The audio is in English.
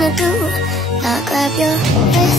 gonna do? Not grab your